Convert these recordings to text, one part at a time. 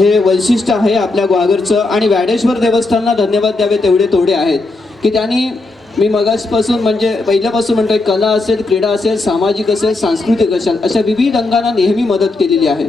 हे वैशिष्ट्य आहे आपल्या ग्वागरचं. आणि व्याडेश्वर देवस्थानला धन्यवाद द्यावे तेवढे तोडे आहेत. की त्यांनी मी मगासपासून म्हणजे पहिल्यापासून म्हणतोय कला असेल क्रीडा असेल सामाजिक असेल सांस्कृतिक असेल अशा विविध अंगांना नेहमी मदत केलेली आहे.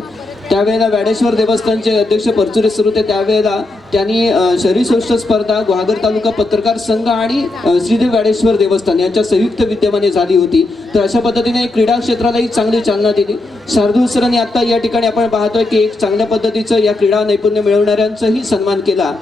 त्यावेळेला व्याडेश्वर देवस्थानचे अध्यक्ष परचुरे सर होते. त्यावेळेला त्यांनी अ, शरीरसौष्ठ स्पर्धा गुहागर तालुका पत्रकार संघ आणि श्रीदेव व्याडेश्वर देवस्थान यांच्या संयुक्त विद्यमाने झाली होती. तर अशा पद्धतीने क्रीडा क्षेत्रालाही चांगली चालना दिली. शार्दूल सरांनी आता या ठिकाणी आपण पाहतोय की एक चांगल्या पद्धतीचं या क्रीडा नैपुण्य मिळवणाऱ्यांचाही सन्मान केला.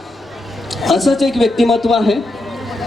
असंच एक व्यक्तिमत्व आहे.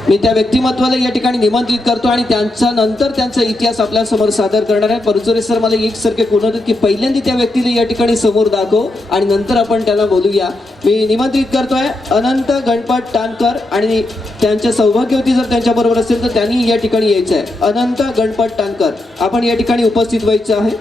मी त्या व्यक्तिमत्वाला या ठिकाणी निमंत्रित करतो आणि त्यांचा नंतर त्यांचा इतिहास आपल्यासमोर सादर करणार आहे. परचुरे सर मला एकसारखे कोणतं की पहिल्यांदा त्या व्यक्तीला या ठिकाणी समोर दाखव आणि नंतर आपण त्याला बोलूया. मी निमंत्रित करतोय अनंत गणपत टानकर आणि त्यांच्या सौभाग्यवती जर त्यांच्याबरोबर असेल तर त्यांनी या ठिकाणी यायचं आहे. अनंत गणपत टानकर आपण या ठिकाणी उपस्थित व्हायचं आहे.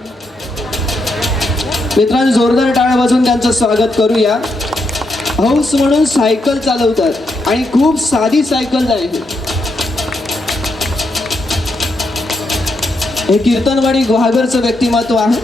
मित्रांनो जोरदार टाळ्या वाजवून त्यांचं स्वागत करूया. हौस म्हणून सायकल चालवतात आणि खूप साधी सायकल आहे हे. कीर्तनवाडी गुहागरचं व्यक्तिमत्व आहे.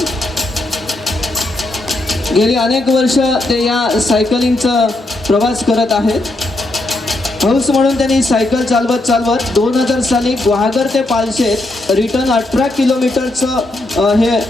गेली अनेक वर्ष ते या सायकलिंगचा प्रवास करत आहेत. हौस म्हणून त्यांनी सायकल चालवत चालवत दोन हजार साली गुहागर ते पालशेत रिटर्न अठरा किलोमीटरचं हे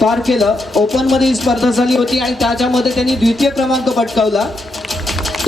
पार केलं. ओपनमध्ये ही स्पर्धा झाली होती आणि त्याच्यामध्ये त्यांनी द्वितीय क्रमांक पटकावला.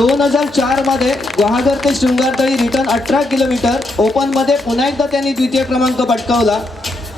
दोन हजार चारमध्ये गुहागर ते शृंगारतळी रिटर्न अठरा किलोमीटर. ओपनमध्ये पुन्हा एकदा त्यांनी द्वितीय क्रमांक पटकावला.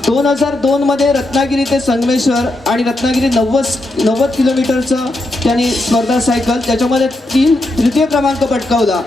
दोन हजार दोनमध्ये रत्नागिरी ते संगमेश्वर आणि रत्नागिरी नव्वद नव्वद किलोमीटरचं त्यांनी स्पर्धा सायकल त्याच्यामध्ये तीन तृतीय क्रमांक पटकावला.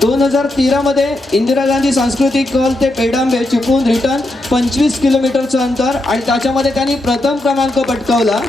दोन हजार तेरामध्ये इंदिरा गांधी सांस्कृतिक कल ते पेडांबे चिपळूण रिटर्न पंचवीस किलोमीटरचं अंतर आणि त्याच्यामध्ये त्यांनी प्रथम क्रमांक पटकावला.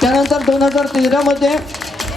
त्यानंतर दोन हजार तेरामध्ये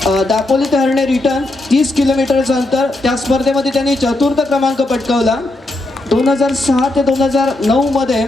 दापोली ते हरणे रिटर्न तीस किलोमीटरचं अंतर. त्या स्पर्धेमध्ये त्यांनी चतुर्थ क्रमांक पटकावला. दोन हजार सहा ते दोन हजार नऊमध्ये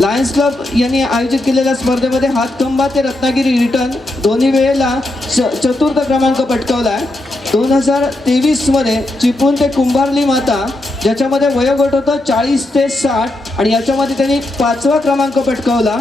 लायन्स क्लब यांनी आयोजित केलेल्या स्पर्धेमध्ये हातखंबा ते रत्नागिरी रिटर्न दोन्ही वेळेला च चतुर्थ क्रमांक पटकावला आहे दोन हजार तेवीसमध्ये चिपळूण ते कुंभारली माता ज्याच्यामध्ये वयोगट होतं चाळीस ते साठ आणि याच्यामध्ये त्यांनी पाचवा क्रमांक पटकावला.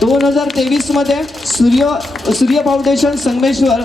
दोन हजार तेवीसमध्ये सूर्य सूर्य फाउंडेशन संगमेश्वर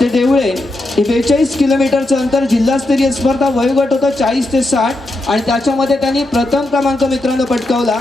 ते देवळे. हे बेचाळीस किलोमीटरचं अंतर जिल्हास्तरीय स्पर्धा वयोगट होतं चाळीस ते साठ. आणि त्याच्यामध्ये त्यांनी प्रथम क्रमांक मित्रांनो पटकावला.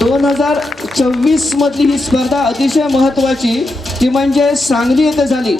दोन हजार चोवीसमधली ही स्पर्धा अतिशय महत्त्वाची. ती म्हणजे सांगली येथे झाली.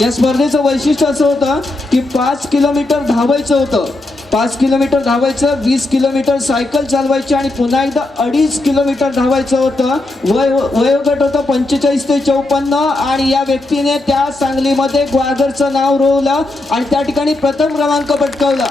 या स्पर्धेचं वैशिष्ट्य असं होतं की पाच किलोमीटर धावायचं होतं. पाच किलोमीटर धावायचं वीस किलोमीटर सायकल चालवायची आणि पुन्हा एकदा अडीच किलोमीटर धावायचं होतं. वय हो, वयोगट होतं पंचेचाळीस ते चौपन्न आणि या व्यक्तीने त्या सांगलीमध्ये ग्वागरचं नाव रोवलं आणि त्या ठिकाणी प्रथम क्रमांक पटकावला.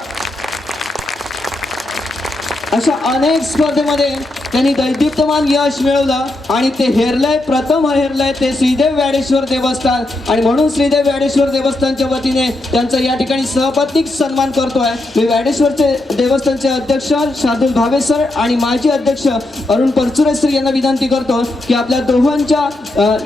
अशा अनेक स्पर्धेमध्ये त्यांनी दैदिप्यमान यश मिळवलं आणि ते हेरलंय प्रथम हेरलंय ते श्रीदेव व्याडेश्वर देवस्थान. आणि म्हणून श्रीदेव व्याडेश्वर देवस्थानच्या वतीने त्यांचा या ठिकाणी सहपत्निक सन्मान करतोय. मी व्याडेश्वरचे देवस्थानचे अध्यक्ष शार्दुल भावे सर आणि माजी अध्यक्ष अरुण परचुरे सर यांना विनंती करतो की आपल्या दोघांच्या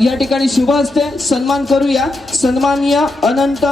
या ठिकाणी शुभ हस्ते सन्मान करूया. सन्माननीय अनंत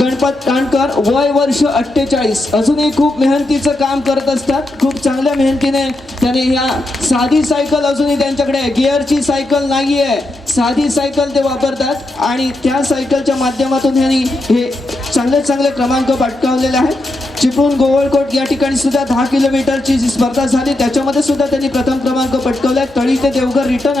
गणपत काणकर वय वर्ष अठ्ठेचाळीस. अजूनही खूप मेहनतीचं काम करत असतात. खूप चांगल्या मेहनतीने त्याने ह्या साधी सायकल अजूनही त्यांच्याकडे आहे. गिअरची सायकल नाही आहे साधी सायकल ते वापरतात आणि त्या सायकलच्या माध्यमातून ह्यांनी हे चांगले चांगले क्रमांक पटकावलेले आहेत. चिपळूण गोवळकोट या ठिकाणी सुद्धा दहा किलोमीटरची जी स्पर्धा झाली त्याच्यामध्ये सुद्धा त्यांनी प्रथम क्रमांक पटकावला आहे. तळी ते देवघर रिटर्न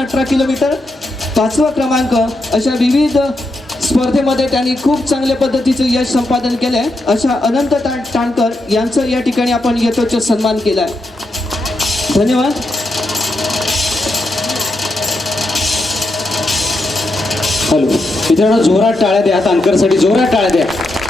अठरा किलोमीटर. पाचवा क्रमांक अशा विविध स्पर्धेमध्ये त्यांनी खूप चांगल्या पद्धतीचं यश संपादन केलंय. अशा अनंत टाणकर यांचं या ठिकाणी आपण यथोच सन्मान केलाय. धन्यवाद. हॅलो. मित्रांनो जोरात टाळ्या द्या तानकरसाठी जोरात टाळ्या द्या.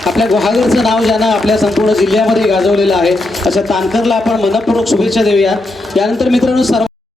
आपल्या गुहागरचं नाव ज्यानं आपल्या संपूर्ण जिल्ह्यामध्ये गाजवलेलं आहे अशा तानकरला आपण मनपूर्वक शुभेच्छा देऊया. यानंतर मित्रांनो सर्व